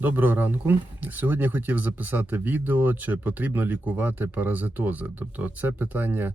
Доброго ранку. Сьогодні хотів записати відео, чи потрібно лікувати паразитози. Тобто, це питання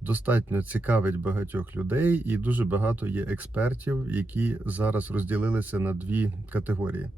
достатньо цікавить багатьох людей, і дуже багато є експертів, які зараз розділилися на дві категорії.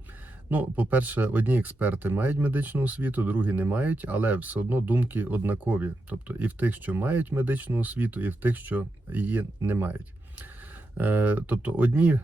Ну, по-перше, одні експерти мають медичну освіту, другі не мають, але все одно думки однакові. Тобто і в тих, що мають медичну освіту, і в тих, що її не мають. Е, Тобто, одні, е,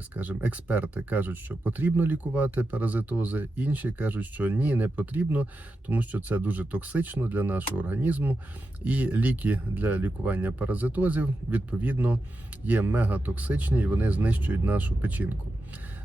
скажімо, експерти кажуть, що потрібно лікувати паразитози, інші кажуть, що ні, не потрібно, тому що це дуже токсично для нашого організму. І ліки для лікування паразитозів, відповідно, є мегатоксичні і вони знищують нашу печінку.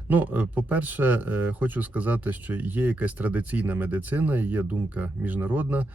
Ну, е, по-перше, хочу сказати, що є якась традиційна медицина, є думка міжнародна.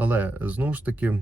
Але знову ж таки, е,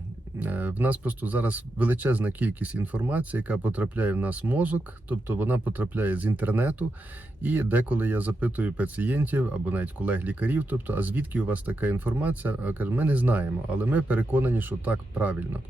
в нас просто зараз величезна кількість інформації, яка потрапляє в нас в мозок, тобто вона потрапляє з інтернету. І деколи я запитую пацієнтів або навіть колег-лікарів, тобто, а звідки у вас така інформація? Каже, ми не знаємо, але ми переконані, що так правильно.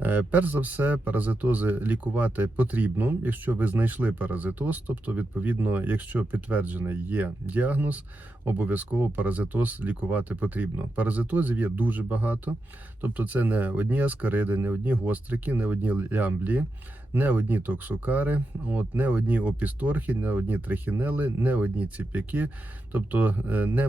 Е, Перш за все, паразитози лікувати потрібно, якщо ви знайшли паразитоз, тобто, відповідно, якщо підтверджений є діагноз, обов'язково паразитоз лікувати потрібно. Паразитозів є дуже багато, тобто це не одні аскариди, не одні гострики, не одні лямблі, не одні токсокари, от, не одні опісторхи, не одні трихінели, не одні ціп'яки, тобто е, не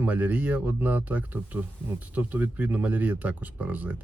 малярія одна, так, тобто, от, тобто, відповідно, малярія також паразит.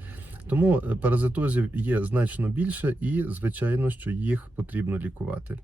Тому е, паразитозів є значно більше, і звичайно, що їх потрібно лікувати.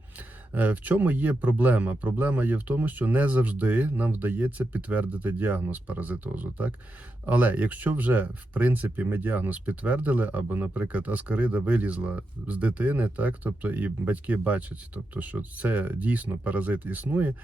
Е, В чому є проблема? Проблема є в тому, що не завжди нам вдається підтвердити діагноз паразитозу. Так? Але якщо вже в принципі ми діагноз підтвердили, або, наприклад, аскарида вилізла з дитини, так, тобто і батьки бачать, тобто, що це дійсно паразит існує.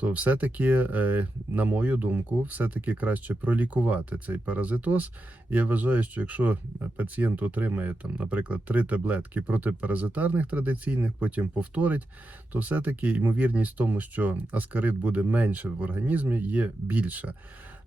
То все-таки, е, на мою думку, все-таки краще пролікувати цей паразитоз. Я вважаю, що якщо пацієнт отримає там, наприклад, три таблетки протипаразитарних традиційних, потім повторить, то все-таки ймовірність тому, що аскарид буде менше в організмі, є більша.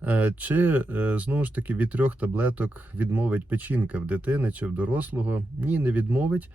Е, Чи е, знову ж таки від трьох таблеток відмовить печінка в дитини чи в дорослого? Ні, не відмовить.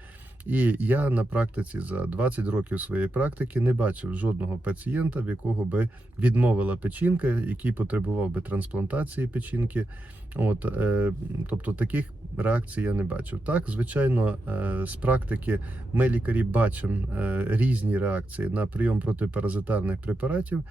І я на практиці за 20 років своєї практики не бачив жодного пацієнта, в якого би відмовила печінка, який потребував би трансплантації печінки. От, е, тобто таких реакцій я не бачив. Так, звичайно, е, з практики ми лікарі бачимо е, різні реакції на прийом протипаразитарних препаратів.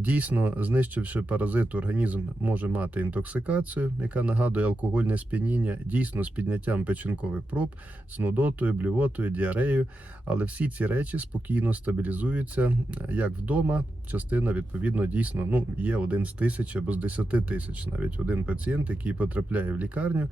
Дійсно, знищивши паразит, організм може мати інтоксикацію, яка нагадує алкогольне сп'яніння, дійсно з підняттям печінкових проб, з нудотою, блювотою, діареєю. Але всі ці речі спокійно стабілізуються е, як вдома. Частина відповідно дійсно ну є один з тисяч або з десяти тисяч, навіть один пацієнт, який потрапляє в лікарню.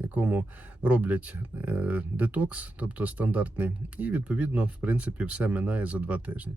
Якому роблять е, детокс, тобто стандартний, і відповідно, в принципі, все минає за два тижні.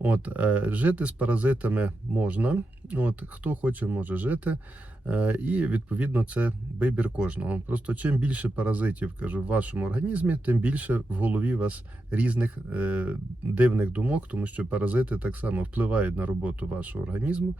От е, жити з паразитами можна. От хто хоче, може жити. Е, і відповідно це вибір кожного. Просто чим більше паразитів кажу в вашому організмі, тим більше в голові у вас різних е, дивних думок, тому що паразити так само впливають на роботу вашого організму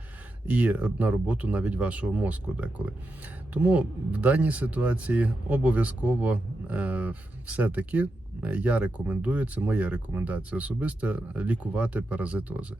і на роботу навіть вашого мозку деколи. Тому в даній ситуації обов'язково е, все-таки я рекомендую, це моя рекомендація особиста, лікувати паразитози.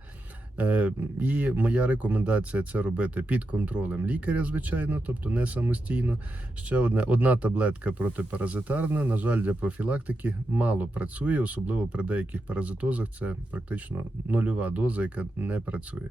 Е, І моя рекомендація це робити під контролем лікаря, звичайно, тобто не самостійно. Ще одне одна таблетка протипаразитарна. На жаль, для профілактики мало працює, особливо при деяких паразитозах. Це практично нульова доза, яка не працює.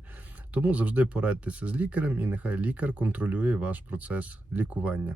Тому завжди порадьтеся з лікарем, і нехай лікар контролює ваш процес лікування.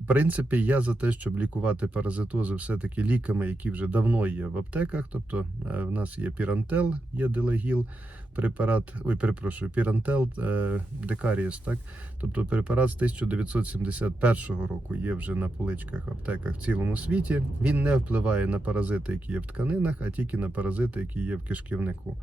В принципі, я за те, щоб лікувати паразитози все-таки ліками, які вже давно є в аптеках. Тобто е, в нас є Пірантел, є Делагіл, препарат, ой, перепрошую, Пірантел е, Декаріс, так? Тобто препарат з 1971 року є вже на поличках аптеках в цілому світі. Він не впливає на паразити, які є в тканинах, а тільки на паразити, які є в кишківнику.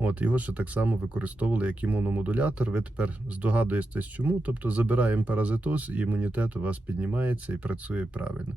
От його ще так само використовували як імуномодулятор. Ви тепер здогадуєтесь, чому. Тобто забираємо паразитоз, і імунітет у вас піднімається і працює правильно.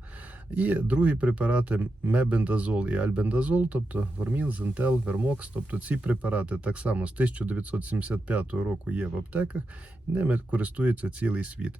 І другі препарати мебендазол і альбендазол, тобто Вормін, Зентел, Вермокс. Тобто ці препарати так само з 1975 року є в аптеках, і ними користується цілий світ.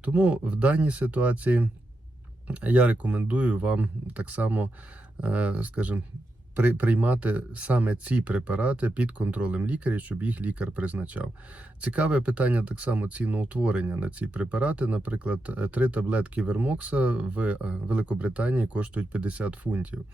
Тому в даній ситуації я рекомендую вам так само, е, скажімо, приймати саме ці препарати під контролем лікаря, щоб їх лікар призначав. Цікаве питання так само ціноутворення на ці препарати. Наприклад, е, три таблетки Вермокса в е, Великобританії коштують 50 фунтів.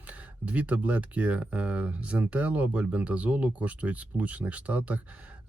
Дві таблетки е, Зентело або альбендазолу коштують в Сполучених Штатах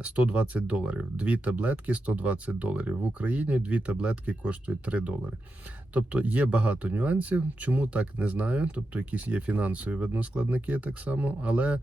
120 доларів. Дві таблетки 120 доларів. В Україні дві таблетки коштують 3 долари. Тобто є багато нюансів. Чому так не знаю. Тобто якісь є фінансові видно складники так само, але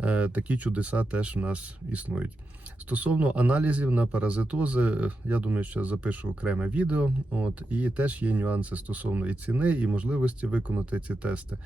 е, такі чудеса теж у нас існують. Стосовно аналізів на паразитози, я думаю, що запишу окреме відео. От і теж є нюанси стосовно і ціни, і можливості виконати ці тести.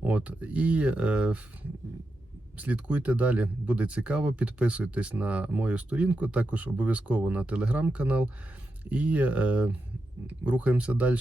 От і е, слідкуйте далі, буде цікаво. Підписуйтесь на мою сторінку, також обов'язково на телеграм-канал. І е, рухаємося далі.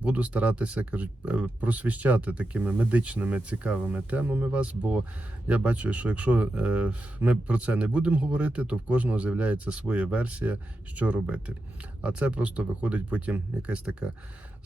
Буду старатися кажуть, е, просвіщати такими медичними цікавими темами вас, бо я бачу, що якщо е, ми про це не будемо говорити, то в кожного з'являється своя версія, що робити. А це просто виходить потім якась така,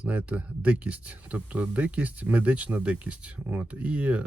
знаєте, дикість, тобто дикість, медична дикість. От і е,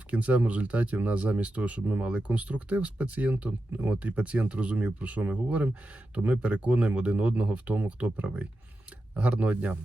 в кінцевому результаті в нас замість того, щоб ми мали конструктив з пацієнтом, от і пацієнт розумів, про що ми говоримо, то ми переконуємо один одного в тому, хто правий. Гарного дня!